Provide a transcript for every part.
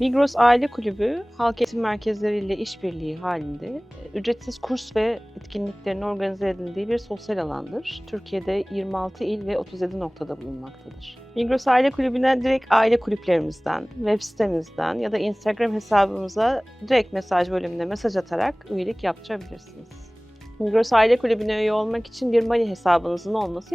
Migros Aile Kulübü halk eğitim merkezleriyle işbirliği halinde e, ücretsiz kurs ve etkinliklerin organize edildiği bir sosyal alandır. Türkiye'de 26 il ve 37 noktada bulunmaktadır. Migros Aile Kulübü'ne direkt aile kulüplerimizden, web sitemizden ya da Instagram hesabımıza direkt mesaj bölümüne mesaj atarak üyelik yaptırabilirsiniz. Migros Aile Kulübü'ne üye olmak için bir Money hesabınızın olması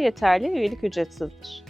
yeterli, üyelik ücretsizdir.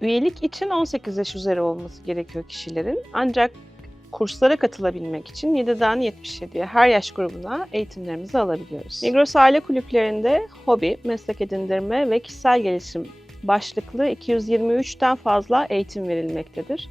Üyelik için 18 yaş üzeri olması gerekiyor kişilerin. Ancak kurslara katılabilmek için 7'den 77'ye her yaş grubuna eğitimlerimizi alabiliyoruz. Migros Aile Kulüplerinde hobi, meslek edindirme ve kişisel gelişim başlıklı 223'ten fazla eğitim verilmektedir.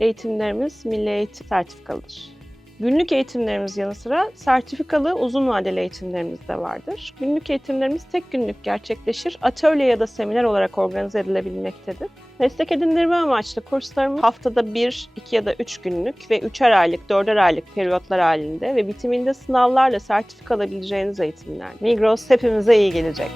Eğitimlerimiz milli eğitim sertifikalıdır. Günlük eğitimlerimiz yanı sıra sertifikalı uzun vadeli eğitimlerimiz de vardır. Günlük eğitimlerimiz tek günlük gerçekleşir, atölye ya da seminer olarak organize edilebilmektedir. Meslek edindirme amaçlı kurslarımız haftada 1, 2 ya da 3 günlük ve 3'er aylık, 4'er aylık periyotlar halinde ve bitiminde sınavlarla sertifika alabileceğiniz eğitimler. Migros hepimize iyi gelecek.